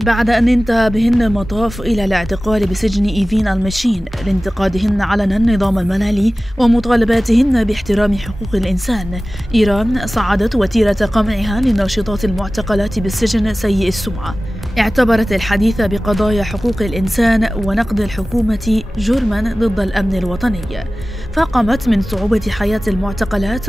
بعد أن انتهى بهن المطاف إلى الاعتقال بسجن إيفين المشين لانتقادهن علنا النظام المنالي ومطالباتهن باحترام حقوق الإنسان. إيران صعدت وتيرة قمعها للناشطات المعتقلات بالسجن سيء السمعة. اعتبرت الحديث بقضايا حقوق الإنسان ونقد الحكومة جرما ضد الأمن الوطني فقمت من صعوبة حياة المعتقلات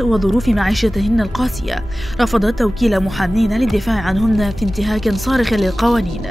وظروف معيشتهن القاسية. رفضت توكيل محامين للدفاع عنهن في انتهاك صارخ للقوانين.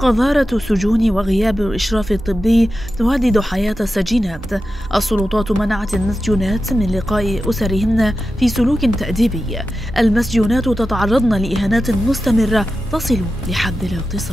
قذارة السجون وغياب الإشراف الطبي تهدد حياة السجينات. السلطات منعت المسجونات من لقاء أسرهن في سلوك تأديبي. المسجونات تتعرضن لإهانات مستمرة تصل لحد الاغتصاب.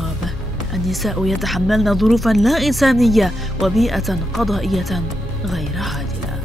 النساء يتحملن ظروفا لا إنسانية وبيئة قضائية غير عادلة.